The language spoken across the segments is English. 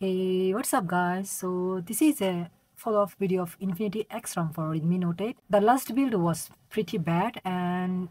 Hey, what's up guys? So this is a follow-up video of Infinity X ROM for Redmi Note 8. The last build was pretty bad and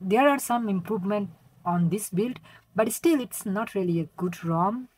there are some improvement on this build but still it's not really a good ROM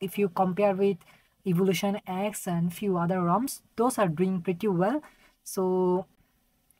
if you compare with Evolution X and few other ROMs those are doing pretty well so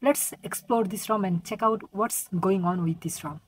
let's explore this ROM and check out what's going on with this ROM.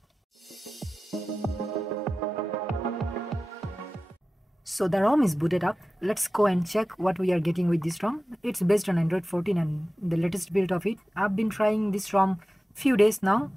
So the ROM is booted up. Let's go and check what we are getting with this ROM. It's based on Android 14 and the latest build of it. I've been trying this ROM few days now.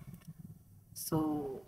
So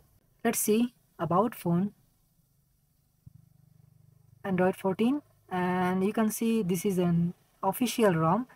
let's see about phone Android 14 and you can see this is an official ROM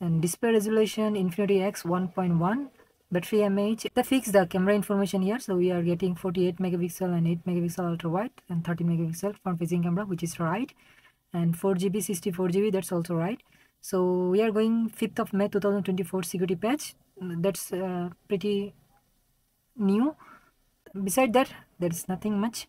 and display resolution Infinity X 1.1 battery mAh they fix the camera information here. So we are getting 48 megapixel and 8 megapixel ultra wide and 30 megapixel front facing camera which is right. And 4 gb 64 gb that's also right. So we are going 5th of may 2024 security patch. That's uh, pretty new. Beside that there is nothing much.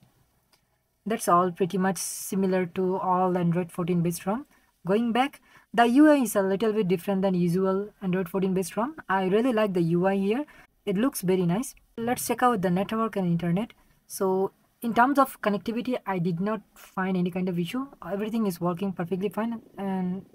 That's all pretty much similar to all android 14 based rom. Going back the UI is a little bit different than usual Android 14 based ROM. I really like the UI here. It looks very nice. Let's check out the network and internet. So in terms of connectivity, I did not find any kind of issue. Everything is working perfectly fine and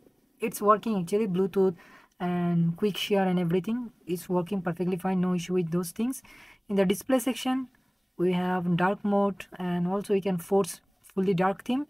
it's working actually Bluetooth and quick share and everything is working perfectly fine. No issue with those things. In the display section, we have dark mode and also we can force fully dark theme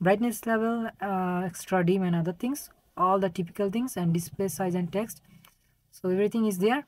brightness level uh, extra dim and other things all the typical things and display size and text. So everything is there.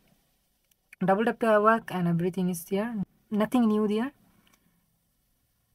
Double tap to work and everything is there. Nothing new there.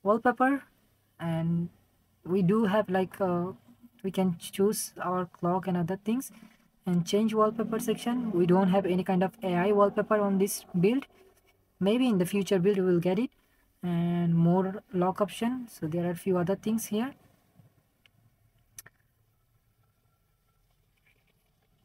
Wallpaper and we do have like uh, we can choose our clock and other things and change wallpaper section. We don't have any kind of AI wallpaper on this build. Maybe in the future build we will get it and more lock option. So there are a few other things here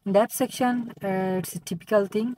in the app section uh, it's a typical thing.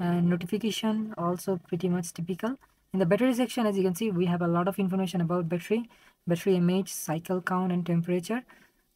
And notification also pretty much typical. In the battery section as you can see we have a lot of information about battery battery image cycle count and temperature.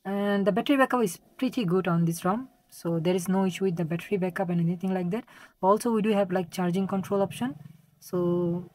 And the battery backup is pretty good on this ROM so there is no issue with the battery backup and anything like that. Also we do have like charging control option. So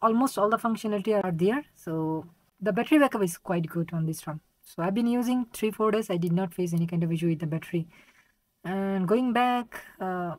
almost all the functionality are there. So the battery backup is quite good on this ROM. So I've been using three four days. I did not face any kind of issue with the battery and going back uh,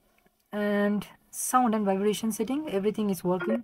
and sound and vibration setting everything is working.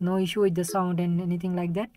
No issue with the sound and anything like that.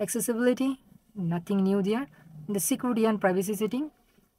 Accessibility nothing new there. The security and privacy setting.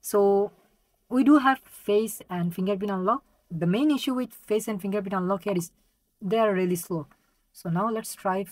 So we do have face and fingerprint unlock. The main issue with face and fingerprint unlock here is they are really slow. So now let's try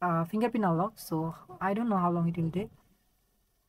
uh, fingerprint unlock. So i don't know how long it will take.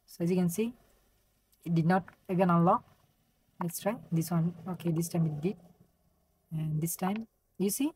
So as you can see it did not again unlock let's try this one okay this time it did. And this time you see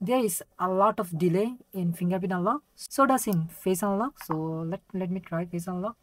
there is a lot of delay in fingerprint unlock. So does in face unlock. So let, let me try face unlock.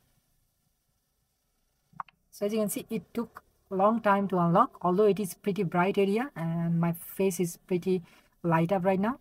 So as you can see it took a long time to unlock although it is pretty bright area and my face is pretty light up right now.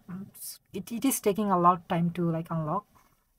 It, it is taking a lot time to like unlock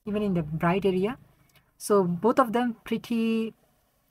even in the bright area. So both of them pretty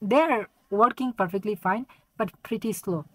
they're working perfectly fine but pretty slow.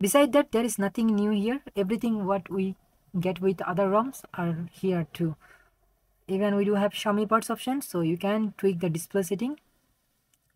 Beside that, there is nothing new here. Everything what we get with other ROMs are here too. Even we do have Xiaomi parts option, so you can tweak the display setting.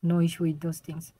No issue with those things.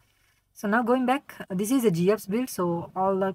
So now going back, this is a GApps build, so all the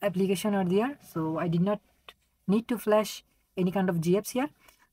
application are there. So I did not need to flash any kind of GApps here.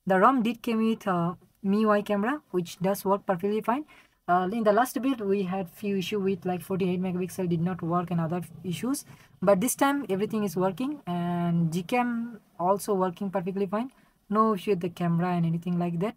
The ROM did came with a MIUI camera, which does work perfectly fine. Uh, in the last build we had few issue with like 48 megapixel did not work and other issues. But this time everything is working and gcam also working perfectly fine. No issue with the camera and anything like that.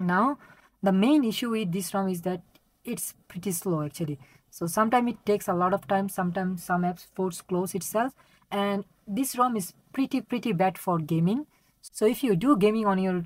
Now the main issue with this ROM is that it's pretty slow actually. So sometimes it takes a lot of time. Sometimes some apps force close itself. And this ROM is pretty pretty bad for gaming. So if you do gaming on your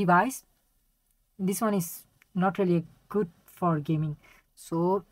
device this one is not really good for gaming so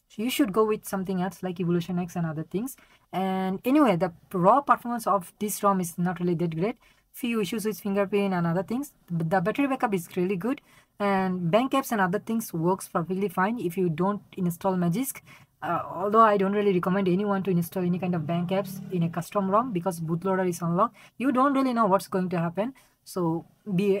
you should go with something else like evolution x and other things and anyway the raw performance of this rom is not really that great few issues with fingerprint and other things. But the battery backup is really good and bank apps and other things works perfectly fine if you don't install Magisk. Uh, although I don't really recommend anyone to install any kind of bank apps in a custom ROM because bootloader is unlocked. You don't really know what's going to happen. So be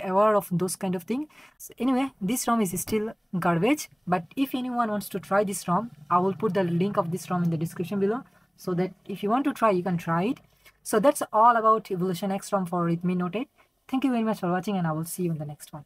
aware of those kind of thing. So anyway, this ROM is still garbage. But if anyone wants to try this ROM, I will put the link of this ROM in the description below. So that if you want to try, you can try it. So that's all about Evolution X ROM for Redmi Note 8. Thank you very much for watching and I will see you in the next one.